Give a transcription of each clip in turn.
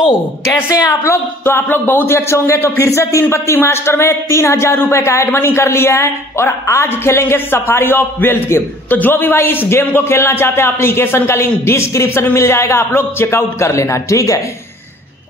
तो कैसे हैं आप लोग? तो आप लोग बहुत ही अच्छे होंगे। तो फिर से तीन पत्ती मास्टर में तीन हज़ार रुपए का एड मनी कर लिया है और आज खेलेंगे सफारी ऑफ़ वेल्थ गेम तो जो भी भाई इस गेम को खेलना चाहते हैं एप्लीकेशन का लिंक डिस्क्रिप्शन में मिल जाएगा। आप लोग चेकआउट कर लेना, ठीक है?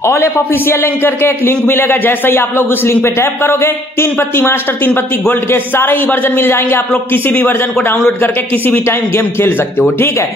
ऑल एफ़ ऑफिशियल लिंक करके एक लिंक मिलेगा। जैसे ही आप लोग उस लिंक पे टैप करोगे, तीन पत्ती मास्टर, तीन पत्ती गोल्ड के सारे ही वर्जन मिल जाएँगे। आप लोग किसी भी वर्जन को डाउनलोड करके किसी भी टाइम गेम खेल सकते हो, ठीक है?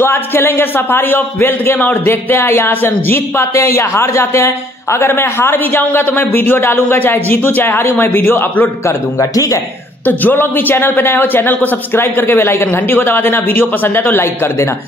तो आज खेलेंगे सफारी ऑफ़ वेल्थ गेम और देखते हैं यहाँ से हम जीत पाते हैं या हार जाते हैं। अगर मैं हार भी जाऊँगा तो मैं वीडियो डालूँगा, चाहे जीतू, चाहे हारू, मैं वीडियो अपलोड कर दूँगा, ठीक है? तो जो लोग भी चैनल पर नए हो, चैनल को सब्सक्राइब करके बेल आइकन घंटी को दबा देना, वीडियो पसंद है तो लाइक कर देना।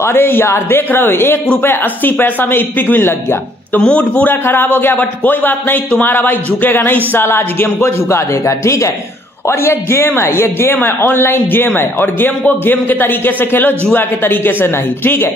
अरे यार, देख रहे हो, एक रुपए अस्सी पैसा में इपिक विन लग गया। तो मूड पूरा खराब हो गया बट कोई बात नहीं, तुम्हारा भाई झुकेगा नहीं, साल आज गेम को झुका देगा, ठीक है? और ये गेम है, ये गेम है ऑनलाइन गेम है। और गेम को गेम के तरीके से खेलो, जुआ के तरीके से नहीं। ठीक है?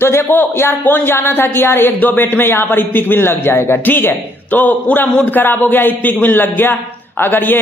तो देखो यार, कौन जाना था कि यार एक दो बेट में यहाँ पर इपिक विन लग जाएगा? ठीक है? तो पूरा मूड खराब हो गया इपिक विन लग गया। अगर ये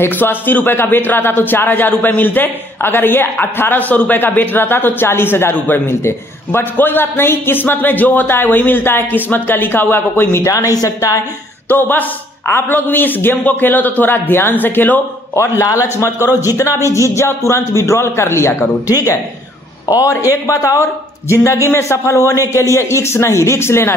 एक सौ अस्सी रुपए का बेट रहता तो चार हज़ार रुपए मिलते। अगर ये अठारह सौ रुपए का बेट रहता तो चालीस हज़ार रुपए मिलते। बट कोई बात नहीं, किस्मत में जो होता है वही मिलता है। किस्मत का लिखा हुआ को कोई मिटा नहीं सकता है। तो बस आप लोग भी इस गेम को खेलो तो थोड़ा ध्यान से खेलो और लालच मत करो। जितना भी जीत जाओ, तुरंत विड्रॉल कर लिया करो, ठीक है? और एक बात और, ज़िंदगी में सफल होने के लिए रिक्स नहीं रिक्स लेना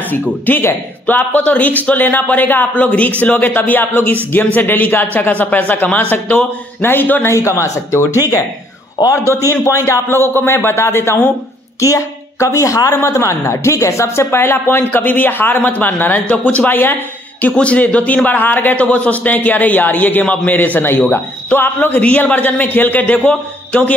सीखो, ठीक है? तो आपको तो रिक्स तो लेना पड़ेगा। आप लोग रिक्स लोगे तभी आप लोग इस गेम से डेली का अच्छा खासा पैसा कमा सकते हो। नहीं तो नहीं कमा सकते हो, ठीक है? और दो तीन पॉइंट आप लोगों को मैं बता देता हूँ कि कभी हार मत मानना, ठीक है? सबसे पहला पॉइंट कभी भी हार मत मानना, नहीं तो कुछ भाई है कि कुछ दो तीन बार हार गए तो वो सोचते हैं कि अरे यार, ये गेम अब मेरे से नहीं होगा। तो आप लोग रियल वर्जन में खेल कर देखो, क्योंकि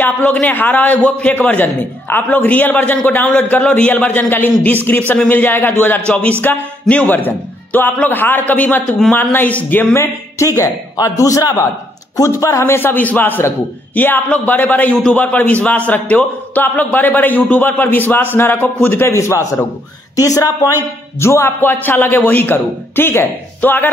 आप लोग ने हारा है वो फेक वर्जन में। आप लोग रियल वर्जन को डाउनलोड कर लो रियल वर्जन का लिंक डिस्क्रिप्शन में मिल जाएगा 2024 का न्यू वर्जन तो आप लोग हार कभी मत मानना इस गेम में, ठीक है? और दूसरा बात खुद पर हमेशा विश्वास रखो। ये आप लोग बड़े बड़े यूट्यूबर पर विश्वास रखते हो तो आप लोग बड़े बड़े यूट्यूबर पर विश्वास न रखो, खुद पे विश्वास रखो। तीसरा पॉइंट जो आपको अच्छा लगे वही करो, ठीक है? तो अगर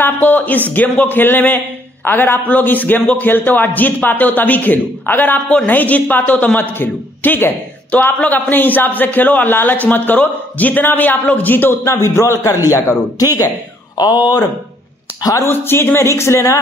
आपको इस गेम को खेलने में, अगर आप लोग इस गेम को खेलते हो, आज जीत पाते हो, तभी खेलो। अगर आपको नहीं जीत पाते हो तो मत खेलो, ठीक है? तो आप लोग अपने हिसाब से खेलो और लालच मत करो। जितना भी आप लोग जीतो, उतना विड्रॉल कर लिया करो, ठीक है? और हर उस चीज़ में रिक्स लेना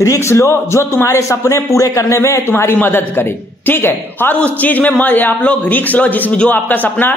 रिक्स लो जो तुम्हारे सपने पूरे करने में तुम्हारी मदद करे। ठीक है? हर उस चीज़ में आप लोग रिक्स लो जिसमें जो आपका सपना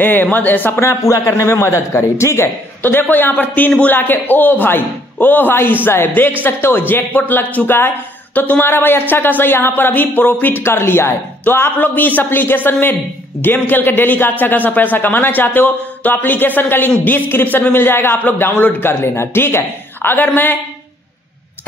ए, मद, सपना पूरा करने में मदद करे। ठीक है? तो देखो यहाँ पर तीन बुला के ओ भाई ओ भाई साहब देख सकते हो जैकपॉट लग चुका है। तो तुम्हारा भाई अच्छा खासा यहाँ पर अभी प्रॉफिट कर लिया है। तो आप लोग भी इस एप्लीकेशन में गेम खेल के डेली का अच्छा खासा पैसा कमाना चाहते हो तो एप्लीकेशन का लिंक डिस्क्रिप्शन में मिल जाएगा आप लोग डाउनलोड कर लेना। ठीक है? अगर मैं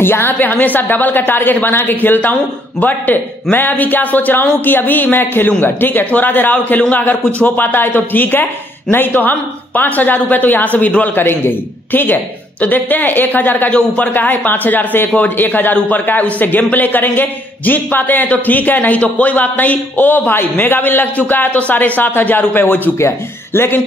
यहाँ पे हमेशा डबल का टारगेट बना के खेलता हूँ बट मैं अभी क्या सोच रहा हूँ कि अभी मैं खेलूँगा ठीक है? थोड़ा देर और खेलूँगा अगर कुछ हो पाता है तो ठीक है नहीं तो हम पाँच हज़ार रुपए तो यहाँ से विड्रॉल करेंगे ही ठीक है? तो देखते हैं एक हज़ार का जो ऊपर का है पाँच हज़ार से एक, एक हज़ार ऊपर का है उससे गेम प्ले करेंगे जीत पाते हैं तो ठीक है नहीं तो कोई बात नहीं। ओ भाई मेगा बिल लग चुका है तो साढ़े सात हज़ार रुपए हो चुके हैं। लेकिन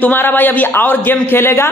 तुम्हारा भाई अभी और गेम खेलेगा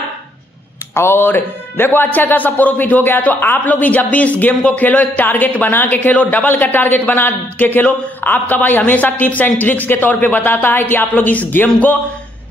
और देखो अच्छा खासा प्रॉफिट हो गया तो आप लोग भी जब भी इस गेम को खेलो, एक टारगेट बना के खेलो डबल का टारगेट बना के खेलो, आपका भाई हमेशा टिप्स एंड ट्रिक्स के तौर पे बताता है कि आप लोग इस गेम को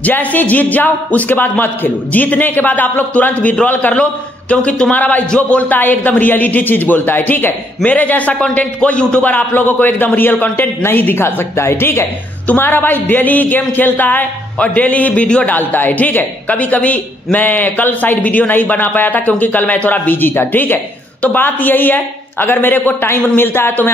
जैसे जीत जाओ, उसके बाद मत खेलो। जीतने के बाद आप लोग तुरंत विड्रॉल कर लो क्योंकि तुम्हारा भाई जो बोलता है, एकदम रियलिटी चीज़ बोलता है, ठीक है? मेरे जैसा कंटेंट कोई यूट्यूबर आप लोगों को एकदम रियल कंटेंट नहीं दिखा सकता है, ठीक है? तुम्हारा भाई डेली ही गेम खेलता है और डेली ही वीडियो डालता है, ठीक है? कभी कभी मैं कल साइड वीडियो नहीं बना पाया था क्योंकि कल मैं थोड़ा बिज़ी था, ठीक है? तो बात यही है अगर मेरे को टाइम मिलता है तो मैं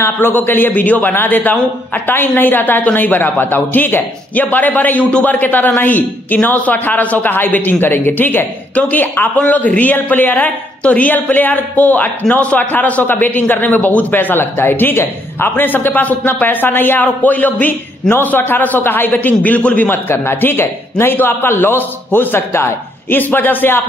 आप लोगों के लिए वीडियो बना देता हूँ। और टाइम नहीं रहता है तो नहीं बना पाता हूँ। ठीक है? ये बड़े बड़े यूट्यूबर के तरह नहीं कि 900 1800 का हाई बेटिंग करेंगे। ठीक है? क्योंकि अपन लोग रियल प्लेयर है तो रियल प्लेयर को 900 1800 का बेटिंग करने में बहुत पैसा लगता है। ठीक है? अपने सबके पास उतना पैसा नहीं है और कोई लोग भी 900 1800 का हाई बेटिंग बिल्कुल भी मत करना। ठीक है? नहीं तो आपका लॉस हो सकता है। इस वजह से आप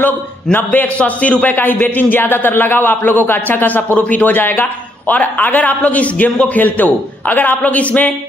लोग नब्बे, एक सौ अस्सी रुपए का ही बेटिंग ज़्यादातर लगाओ, आप लोगों का अच्छा खासा प्रॉफिट हो जाएगा। और अगर आप लोग इस गेम को खेलते हो, अगर आप लोग इसमें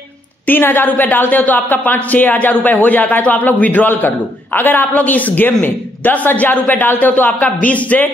तीन हज़ार रुपए डालते हो तो आपका पाँच, छह हज़ार रुपए हो जाता है तो आप लोग विड्रॉल कर लो। अगर आप लोग इस गेम में दस हज़ार रुपए डालते हो तो आपका बीस से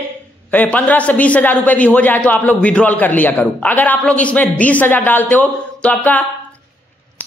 पंद्रह से बीस हज़ार रुपए भी हो जाए तो आप लोग विड्रॉल कर लिया करो। अगर आप लोग इसमें बीस हज़ार डालते हो तो आपका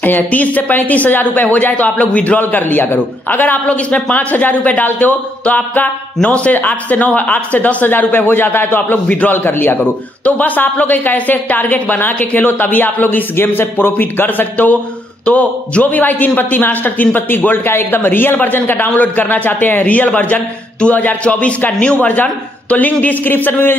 तीस से पैंतीस हज़ार रुपए हो जाए तो आप लोग विड्रॉल कर लिया करो। अगर आप लोग इसमें पाँच हज़ार रुपए डालते हो तो आपका नौ से आठ से नौ, आठ से दस हज़ार रुपए हो जाता है तो आप लोग विड्रॉल कर लिया करो। तो बस आप लोग एक ऐसे टारगेट बना के खेलो, तभी आप लोग इस गेम से प्रॉफिट कर सकते हो। तो जो भी भाई तीन पत्ती मास्टर तीन पत्ती गोल्ड का एकदम रियल वर्जन का डाउनलोड करना चाहते हैं रियल वर्जन 2024 का न्यू वर्जन तो लिंक डिस्क्रिप्शन में मिल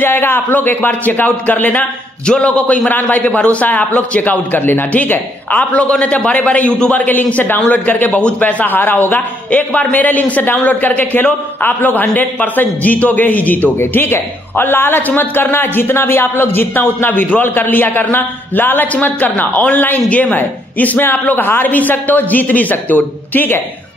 जाएगा, आप लोग एक बार चेकआउट कर लेना। जो लोगों को इमरान भाई पे भरोसा है, आप लोग चेकआउट कर लेना, ठीक है? आप लोगों ने तो बड़े बड़े यूट्यूबर के लिंक से डाउनलोड करके बहुत पैसा हारा होगा। एक बार मेरे लिंक से डाउनलोड करके खेलो, आप लोग हंड्रेड परसेंट जीतोगे ही जीतोगे, ठीक है? और लालच मत करना, जितना भी आप लोग जितना उतना विड्रॉल कर लिया करना। लालच मत करना ऑनलाइन गेम है। इसमें आप लोग हार भी सकते हो, जीत भी सकते हो, ठीक है?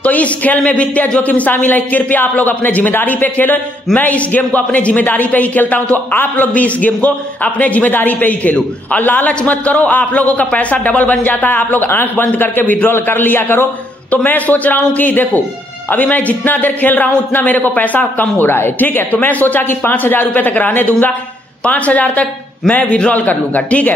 तो इस खेल में वित्तीय जोखिम शामिल है। कृपया आप लोग अपने ज़िम्मेदारी पे खेलो। मैं इस गेम को अपने ज़िम्मेदारी पे ही खेलता हूँ तो आप लोग भी इस गेम को अपने ज़िम्मेदारी पे ही खेलो। और लालच मत करो, आप लोगों का पैसा डबल बन जाता है, आप लोग आँख बंद करके विड्रॉल कर लिया करो। तो मैं सोच रहा हूँ कि देखो, अभी मैं जितना देर खेल रहा हूँ, उतना मेरे को पैसा कम हो रहा है, ठीक है? तो मैं सोचा कि पाँच हज़ार रुपए तक रहने दूँगा। पाँच हज़ार तक मैं विड्रॉल कर लूँगा, ठीक है?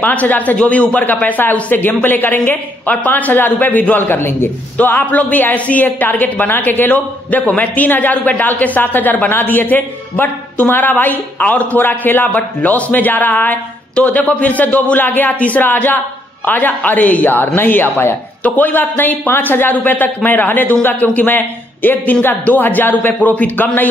पाँच हज़ार से जो भी ऊपर का पैसा है, उससे गेम प्ले करेंगे और पाँच हज़ार रुपए विड्रॉल कर लेंगे। तो आप लोग भी ऐसी एक टारगेट बना के खेलो। देखो, मैं तीन हज़ार रुपए डाल के सात हज़ार बना दिए थे बट तुम्हारा भाई और थोड़ा खेला बट लॉस में जा रहा है। तो देखो, फिर से दो बुला गया, तीसरा आजा आजा अरे यार, नहीं आ पाया। तो कोई बात नहीं, पाँच हज़ार रुपए तक मैं रहने दूँगा, क्योंकि मैं एक दिन का दो हज़ार रुपए प्रॉफिट कम नहीं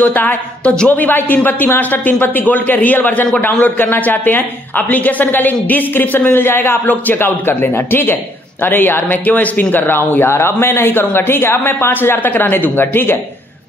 होता है। तो जो भी भाई तीन पत्ती मास्टर तीन पत्ती गोल्ड के रियल वर्जन को डाउनलोड करना चाहते हैं एप्लीकेशन का लिंक डिस्क्रिप्शन में मिल जाएगा, आप लोग चेकआउट कर लेना, ठीक है? अरे यार, मैं क्यों स्पिन कर रहा हूँ यार? अब मैं नहीं करूँगा, ठीक है? अब मैं पाँच हज़ार तक रहने दूँगा, ठीक है?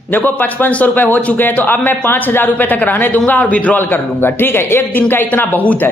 देखो, पचपन सौ रुपए हो चुके हैं तो अब मैं पाँच हज़ार रुपए तक रहने दूँगा और विड्रॉल कर लूँगा, ठीक है? एक दिन का इतना बहुत है।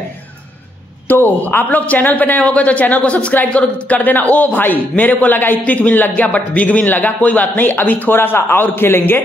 तो आप लोग चैनल पे नए हो गए तो चैनल को सब्सक्राइब कर, कर देना। ओ भाई मेरे को लगा इपिक विन लग गया बट बिग विन लगा। कोई बात नहीं अभी थोड़ा सा और खेलेंगे।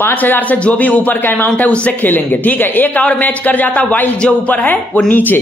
पाँच हज़ार से जो भी ऊपर का अमाउंट है उससे खेलेंगे ठीक है? एक और मैच कर जाता वाइल्ड जो ऊपर है वो नीचे।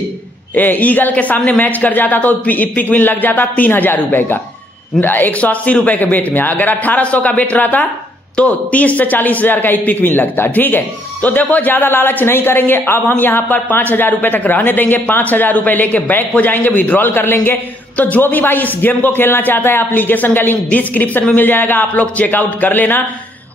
ईगल के सामने मैच कर जाता तो इपिक विन लग जाता तीन हज़ार रुपए का। एक सौ अस्सी रुपए के बेट में अगर अठारह सौ का बेट रहता तो 30 से चालीस हज़ार का एक पिक विन लगता है, ठीक है? तो देखो, ज़्यादा लालच नहीं करेंगे। अब हम यहाँ पर पाँच हज़ार रुपए तक रहने देंगे, पाँच हज़ार रुपए लेके बैक हो जाएँगे विड्रॉल कर लेंगे। तो जो भी भाई इस गेम को खेलना चाहता है एप्लीकेशन का लिंक डिस्क्रिप्शन में मिल जाएगा, आप लोग चेकआउट कर लेना।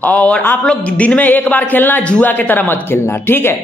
और आप लोग दिन में एक बार खेलना, जुआ की तरह मत खेलना, ठीक है?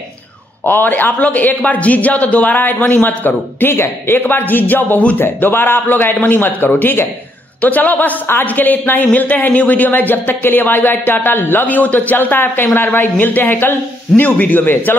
और आप लोग एक बार जीत जाओ तो दोबारा एड मनी मत करो, ठीक है? एक बार जीत जाओ, बहुत है। दोबारा आप लोग एड मनी मत करो, ठीक है? तो चलो बस आज के लिए इतना ही। मिलते हैं न्यू वीडियो में। जब तक के लिए वाई वाई टाटा लव यू तो चलता है आपका इमरान भाई। मिलते हैं कल न्यू वीडियो में। चलो।